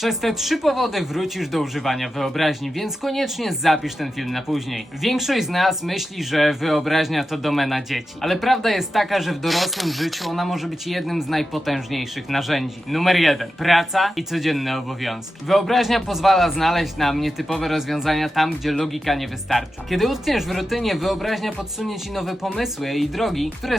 Przez te trzy powody wrócisz do używania wyobraźni, więc koniecznie zapisz ten film na później. Większość z nas myśli, że wyobraźnia to domena dzieci, ale prawda jest taka, że w dorosłym życiu ona może być jednym z najpotężniejszych narzędzi. Numer jeden: praca i codzienne obowiązki. Wyobraźnia pozwala znaleźć nam nietypowe rozwiązania tam, gdzie logika nie wystarcza. Kiedy utkniesz w rutynie, wyobraźnia podsunie ci nowe pomysły i drogi, które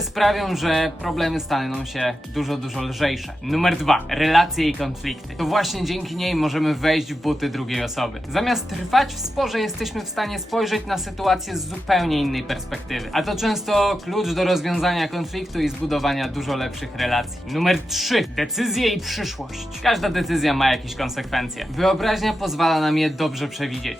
sprawią, że problemy staną się dużo, dużo lżejsze. Numer dwa: relacje i konflikty. To właśnie dzięki możemy wejść w buty drugiej osoby. Zamiast trwać w sporze, jesteśmy w stanie spojrzeć na sytuację z zupełnie innej perspektywy. A to często klucz do rozwiązania konfliktu i zbudowania dużo lepszych relacji. Numer 3. Decyzje i przyszłość. Każda decyzja ma jakieś konsekwencje. Wyobraźnia pozwala nam je dobrze przewidzieć.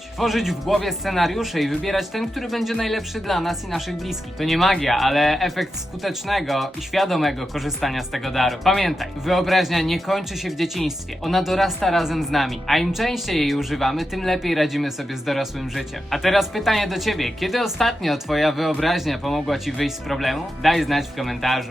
Tworzyć w głowie scenariusze i wybierać ten, który będzie najlepszy dla nas i naszych bliskich. To nie magia, ale efekt skutecznego i świadomego korzystania z tego daru. Pamiętaj, wyobraźnia nie kończy się w dzieciństwie. Ona dorasta razem z nami, a im częściej jej używamy, tym lepiej radzimy sobie z dorosłym życiem. A teraz pytanie do ciebie. Kiedy ostatnio twoja wyobraźnia pomogła ci wyjść z problemu? Daj znać w komentarzu.